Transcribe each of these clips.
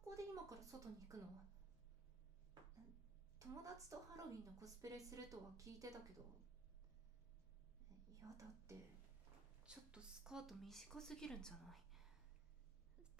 格好で今から外に行くの友達とハロウィンのコスプレするとは聞いてたけどいやだってちょっとスカート短すぎるんじゃない？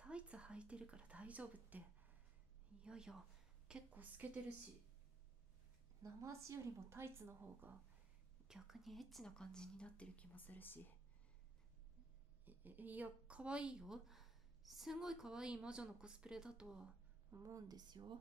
タイツ履いてるから大丈夫って。いやいや結構透けてるし生足よりもタイツの方が逆にエッチな感じになってる気もするし。いや可愛いよ。すごい可愛い魔女のコスプレだとは思うんですよ。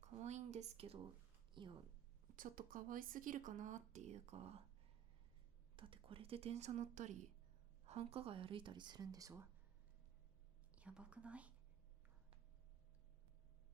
可愛いんですけどいやちょっと可愛すぎるかなっていうかだってこれで電車乗ったり繁華街歩いたりするんでしょ。やばくな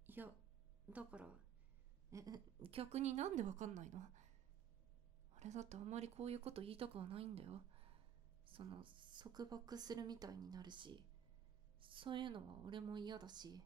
い？いやだからえ逆になんでわかんないの？あれだってあんまりこういうこと言いたくはないんだよ。その束縛するみたいになるし。そういうのは俺も嫌だし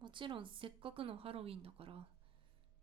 もちろんせっかくのハロウィンだから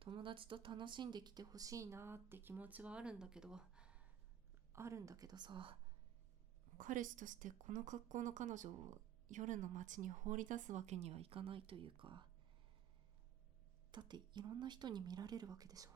友達と楽しんできてほしいなって気持ちはあるんだけどあるんだけどさ彼氏としてこの格好の彼女を夜の街に放り出すわけにはいかないというかだっていろんな人に見られるわけでしょ。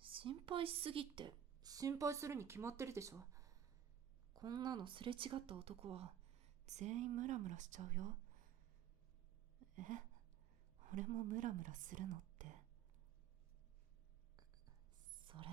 心配しすぎって心配するに決まってるでしょ。こんなのすれ違った男は全員ムラムラしちゃうよ。え？俺もムラムラするのって。それ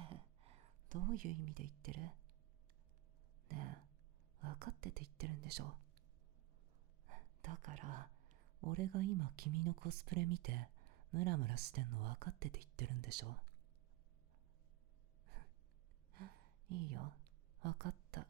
どういう意味で言ってる？ねえ分かってて言ってるんでしょ？だから俺が今君のコスプレ見てムラムラしてんの分かってて言ってるんでしょ？いいよ。分かった。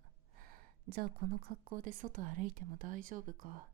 じゃあこの格好で外歩いても大丈夫か。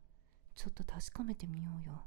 ちょっと確かめてみようよ。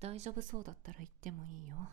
大丈夫そうだったら言ってもいいよ。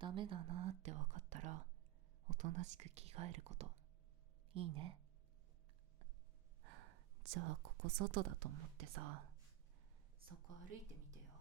ダメだなって分かったらおとなしく着替えること。いいね。じゃあここ外だと思ってさ。そこ歩いてみてよ。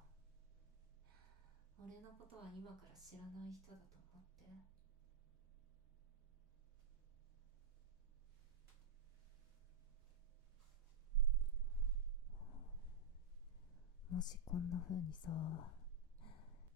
俺のことは今から知らない人だと思ってもしこんな風にさ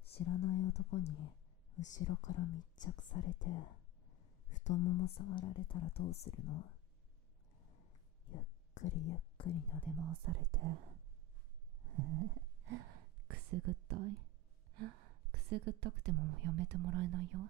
知らない男に後ろから密着されて太もも触られたらどうするの？ゆっくりゆっくり撫で回されて。くすぐったい。くすぐったくてももうやめてもらえないよ。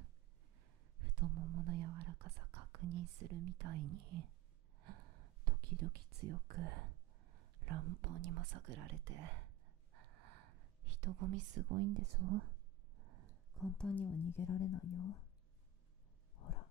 太ももの柔らかさ確認するみたいに。時々強く乱暴にも探られて。人混みすごいんでしょ簡単には逃げられないよ。ほら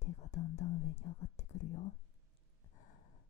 手がだんだん上に上がってくるよ。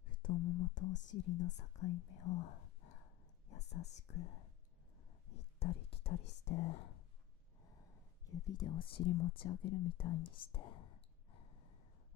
太ももとお尻の境目を優しく行ったり来たりして指でお尻持ち上げるみたいにして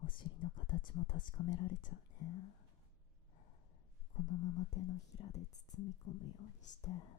お尻の形も確かめられちゃうね。このまま手のひらで包み込むようにして。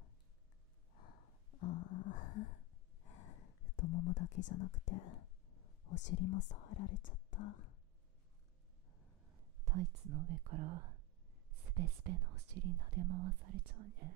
ああ 太ももだけじゃなくてお尻も触られちゃった。タイツの上からスペスペのお尻撫で回されちゃうね。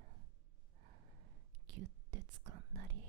ギュッて掴んだり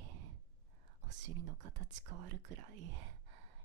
お尻の形変わるくらい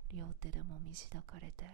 両手でもみしだかれて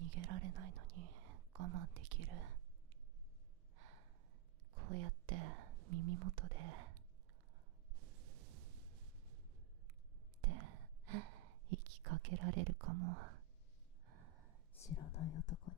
逃げられないのに我慢できる。こうやって耳元でって息かけられるかも。知らない男に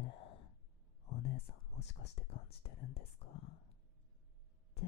「ねえお姉さんもしかして感じてるんですか?」って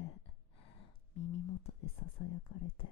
耳元でささやかれて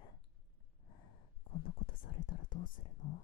こんなことされたらどうするの？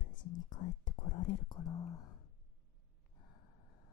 無事に帰ってこられるかな？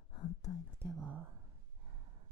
反対の手は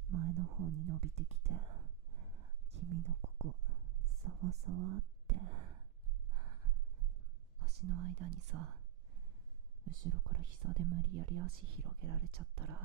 前の方に伸びてきて君のここさわさわって足の間にさ後ろから膝で無理やり足広げられちゃったら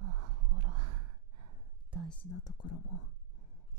あほら大事なところも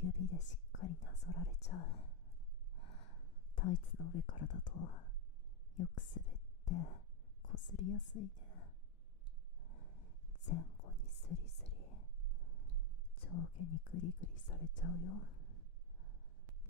指でしっかりなぞられちゃう。タイツの上からだとよく滑ってこすりやすいね。前後にスリスリ上下にグリグリされちゃうよ。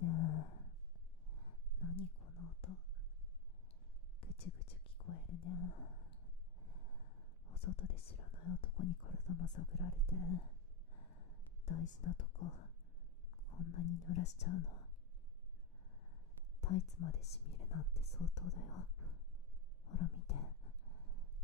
ねえ何この音。ぐちぐち聞こえるね。お外で知らない男に体まさぐられて。大事なとここんなに濡らしちゃうの。タイツまでしみるなんて相当だよ。ほら見て。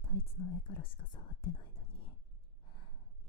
タイツの上からしか触ってないのに。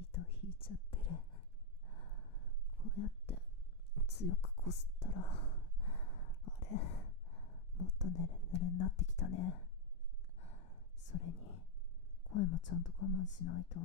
糸引いちゃってる。こうやって。強くこすったらあれもっとネレネレになってきたね。それに声もちゃんと我慢しないと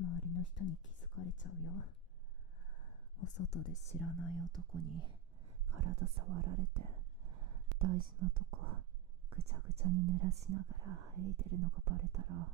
周りの人に気づかれちゃうよ。お外で知らない男に体触られて大事なとこぐちゃぐちゃに濡らしながら剥いでるのがバレたら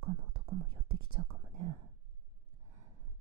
他の男も寄ってきちゃうかもね。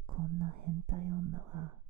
こんな変態女は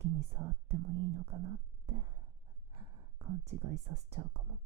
きに触ってもいいのかなって勘違いさせちゃうかも。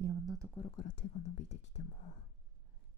いろんなところから手が伸びてきても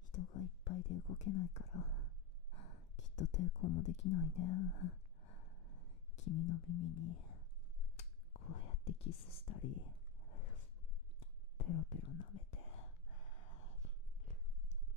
人がいっぱいで動けないからきっと抵抗もできないね。君の耳にこうやってキスしたりペロペロ舐めて、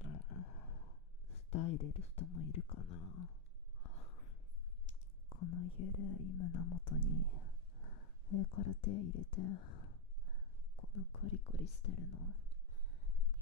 うん、スタイれる人もいるかなこのゆるい胸元に上から手入れてこのコリコリしてるの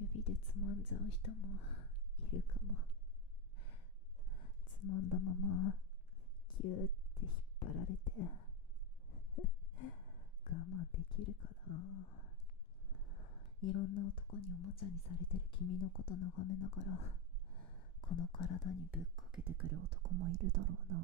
指でつまんじゃう人もいるかも。つまんだままギューって引っ張られて我慢できるかな。いろんな男におもちゃにされてる君のこと眺めながらこの体にぶっかけてくる男もいるだろうな。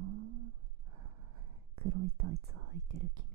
黒いタイツ履いてる君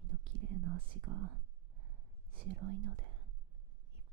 いのでいっ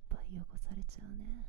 ぱい汚されちゃうね。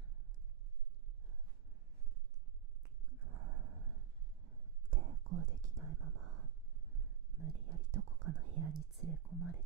抵抗できないまま無理やりどこかの部屋に連れ込まれて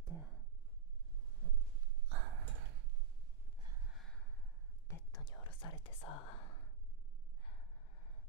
ベッドに下ろされてさ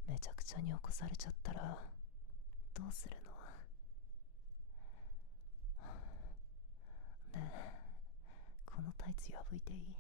めちゃくちゃに起こされちゃったらどうするのねえこのタイツ破いていい？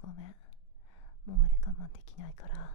ごめん。もうあれ我慢できないから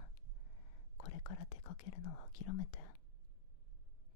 これから出かけるのは諦めて。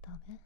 ダメ？